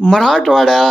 मराठवाड्या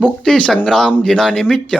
मुक्तीसंग्राम दिनानिमित्त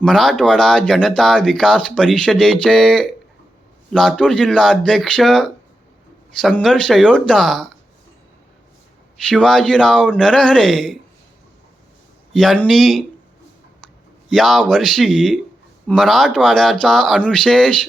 मराठवाडा जनता विकास परिषदेचे लातूर जिल्हा अध्यक्ष संघर्ष योद्धा शिवाजीराव नरहरे यांनी यावर्षी मराठवाड्याचा अनुशेष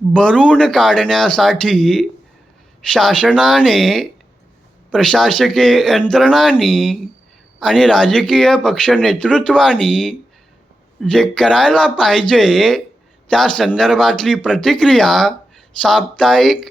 भरून काढण्यासाठी शासनाने प्रशासकीय यंत्रणांनी आणि राजकीय पक्ष नेतृत्वानी जे करायला पाहिजे त्या संदर्भातली प्रतिक्रिया साप्ताहिक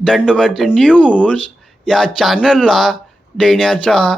दंडवत न्यूज या चॅनलला देण्याचा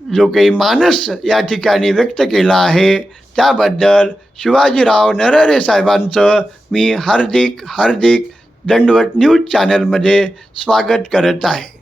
जो काही मानस या ठिकाणी व्यक्त केला आहे त्याबद्दल शिवाजीराव नरहरे साहेबांचं मी हार्दिक हार्दिक दंडवत न्यूज चॅनलमध्ये स्वागत करत आहे.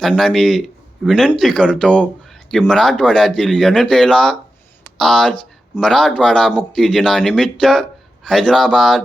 त्यांना मी विनंती करतो की मराठवाड्यातील जनतेला आज मराठवाडा मुक्तिदिनानिमित्त हैदराबाद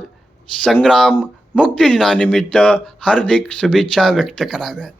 संग्राम मुक्तिदिनानिमित्त हार्दिक शुभेच्छा व्यक्त कराव्यात.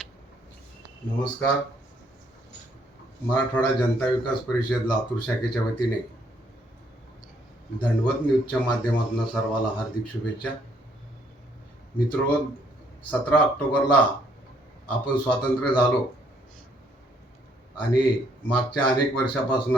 नमस्कार. मराठवाडा जनता विकास परिषद लातूर शाखेच्या वतीने दंडवत न्यूजच्या माध्यमातून सर्वाला हार्दिक शुभेच्छा. मित्र सतरा ऑक्टोबरला आपण स्वातंत्र्य झालो. आणि मागच्या अनेक वर्षापासून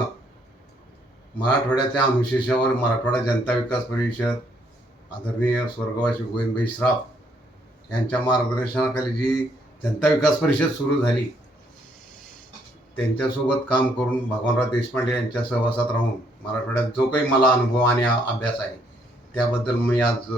मराठवाड्याच्या अनुशेषावर मराठवाडा जनता विकास परिषद आदरणीय स्वर्गवासी गोविंदभाई श्राफ यांच्या मार्गदर्शनाखाली जी जनता विकास परिषद सुरू झाली त्यांच्यासोबत काम करून भगवानराव देशपांडे यांच्या सहवासात राहून मराठवाड्यात जो काही मला अनुभव आणि अभ्यास आहे त्याबद्दल मी आज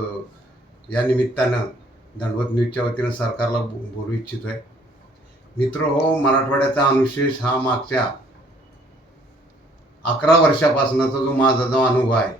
या निमित्तानं दंडवत न्यूजच्या वतीनं सरकारला बोलू इच्छितो आहे मित्र हो मराठवाड्याचा अनुशेष हा मागच्या अकरा वर्षापासूनचा जो माझा जो अनुभव आहे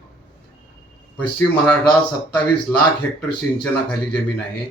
पश्चिम मराठा सत्तावीस लाख हेक्टर सिंचनाखाली जमीन आहे.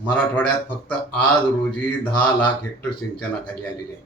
मराठवाड्यात फक्त आज रोजी दहा लाख हेक्टर सिंचनाखाली आलेली आहे.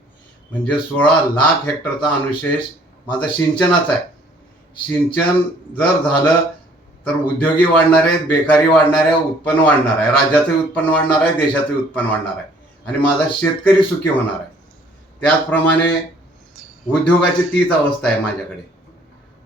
म्हणजे सोळा लाख हेक्टरचा अनुशेष माझा सिंचनाचा आहे. सिंचन जर झालं तर उद्योगी वाढणार आहेत बेकारी वाढणार आहे उत्पन्न वाढणार आहे. राज्याचं उत्पन्न वाढणार आहे देशाचं उत्पन्न वाढणार आहे. आणि माझा शेतकरी सुखी होणार आहे. त्याचप्रमाणे उद्योगाची तीच अवस्था आहे माझ्याकडे.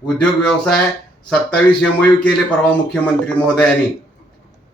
उद्योग व्यवसाय सत्तावीस एम यू केले परवा मुख्यमंत्री महोदयांनी.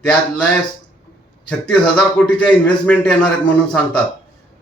त्यातल्या छत्तीस हजार कोटीच्या इन्व्हेस्टमेंट येणार आहेत म्हणून सांगतात.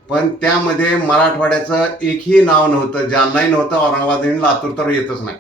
पण त्यामध्ये मराठवाड्याचं एकही नाव नव्हतं जालनाही नव्हतं औरंगाबाद आणि लातूर तर येतच नाही.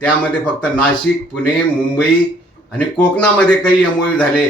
त्यामध्ये फक्त नाशिक पुणे मुंबई आणि कोकणामध्ये काही एम झाले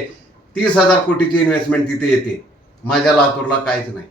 तीस हजार कोटीची इन्व्हेस्टमेंट तिथे येते. माझ्या लातूरला काहीच नाही.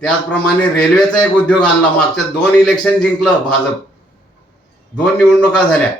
त्याचप्रमाणे रेल्वेचा एक उद्योग आणला मागच्या दोन इलेक्शन जिंकलं भाजप. दोन निवडणुका झाल्या.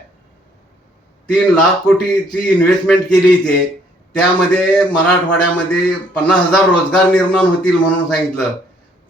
तीन लाख कोटीची इन्व्हेस्टमेंट केली इथे. त्यामध्ये मराठवाड्यामध्ये पन्नास हजार रोजगार निर्माण होतील म्हणून सांगितलं.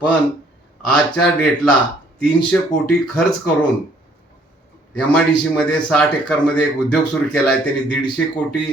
पण आजच्या डेटला तीनशे कोटी खर्च करून एम आय डी सीमध्ये साठ एकरमध्ये एक उद्योग सुरू केला आहे त्यांनी दीडशे कोटी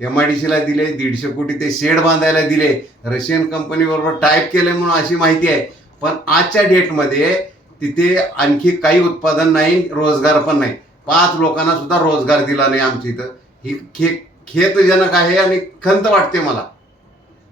एम आय डी सीला दिले दीडशे कोटी ते शेड बांधायला दिले. रशियन कंपनीबरोबर टाईप केले म्हणून अशी माहिती आहे. पण आजच्या डेटमध्ये तिथे आणखी काही उत्पादन नाही रोजगार पण नाही. पाच लोकांना सुद्धा रोजगार दिला नाही आमच्या इथं. ही खे खेतजनक आहे आणि खंत वाटते मला.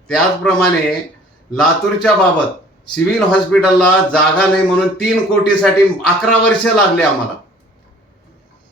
त्याचप्रमाणे लातूरच्या बाबत सिव्हिल हॉस्पिटलला जागा नाही म्हणून तीन कोटीसाठी अकरा वर्ष लागले आम्हाला.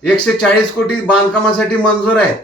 एकशे चाळीस कोटी बांधकामासाठी मंजूर आहेत.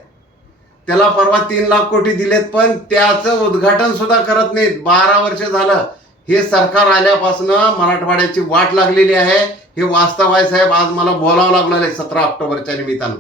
त्याला परवा तीन लाख कोटी दिलेत पण त्याचं उद्घाटन सुद्धा करत नाहीत. बारा वर्ष झालं. हे सरकार आल्यापासून मराठवाड्याची वाट लागलेली आहे. हे वास्तव आहे साहेब आज मला बोलावं लागलं आहे सतरा ऑक्टोबरच्या निमित्तानं.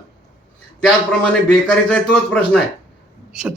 त्याचप्रमाणे बेकारीचा तोच प्रश्न आहे.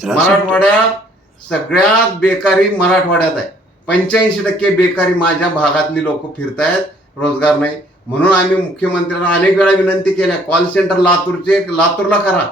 मराठवाड्यात सगळ्यात बेकारी मराठवाड्यात आहे. पंच्याऐंशी टक्के बेकारी माझ्या भागातली लोक फिरतायत. रोजगार नाही. म्हणून आम्ही मुख्यमंत्र्यांना अनेक वेळा विनंती केल्या कॉल सेंटर लातूरचे लातूरला करा.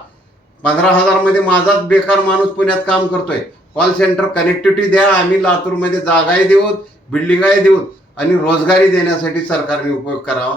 पंधरा हजारमध्ये माझाच बेकार माणूस पुण्यात काम करतोय. कॉल सेंटर कनेक्टिव्हिटी द्या आम्ही लातूरमध्ये जागाही देऊत बिल्डिंगाही देऊत आणि रोजगारी देण्यासाठी सरकारने उपयोग करावा.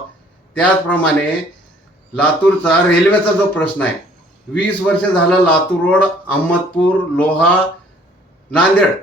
त्याचप्रमाणे लातूरचा रेल्वेचा जो प्रश्न आहे वीस वर्ष झालं लातूर रोड अहमदपूर लोहा नांदेड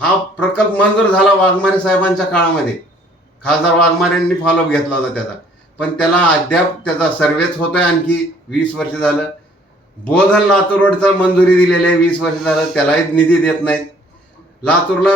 हा प्रकल्प मंजूर झाला वाघमारे साहेबांच्या काळामध्ये. खासदार वाघमारेंनी फॉलोअप घेतला होता त्याचा. पण त्याला अद्याप त्याचा सर्वेच होतोय आणखी वीस वर्ष झालं. बोधन लातूर रोडचा मंजुरी दिलेली आहे वीस वर्ष झालं त्यालाही निधी देत नाहीत. लातूरला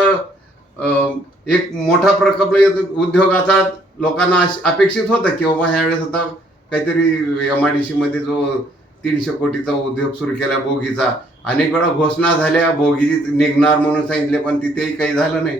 एक मोठा प्रकल्प उद्योगाचा लोकांना अश- अपेक्षित होतं की बाबा ह्यावेळेस आता काहीतरी एम आय डी सीमध्ये जो तीनशे कोटीचा उद्योग सुरू केला बोगीचा अनेक वेळा घोषणा झाल्या बोगी निघणार म्हणून सांगितले पण तिथेही काही झालं नाही.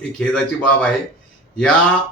ही खेदाची बाब आहे. या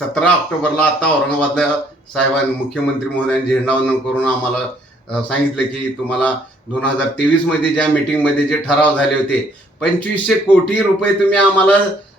सतरा ऑक्टोबरला आता औरंगाबादला साहेबांनी मुख्यमंत्री महोदयांनी झेंडावंदन करून आम्हाला सांगितलं की तुम्हाला दोन हजार तेवीसमध्ये ज्या मीटिंगमध्ये जे ठराव झाले होते पंचवीसशे कोटी रुपये तुम्ही आम्हाला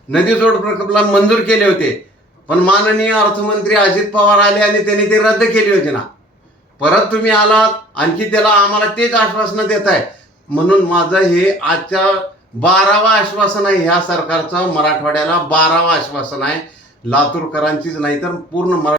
नदी जोड प्रकल्पाला मंजूर केले होते. पण माननीय अर्थमंत्री अजित पवार आले आणि त्यांनी ते रद्द केली योजना. परत तुम्ही आलात आणखी त्याला आम्हाला तेच आश्वासनं देत आहे म्हणून माझं हे आजच्या बारावा आश्वासन आहे ह्या सरकारचं मराठवाड्याला बारावा आश्वासन आहे. लातूरकरांचीच नाही तर पूर्ण मरा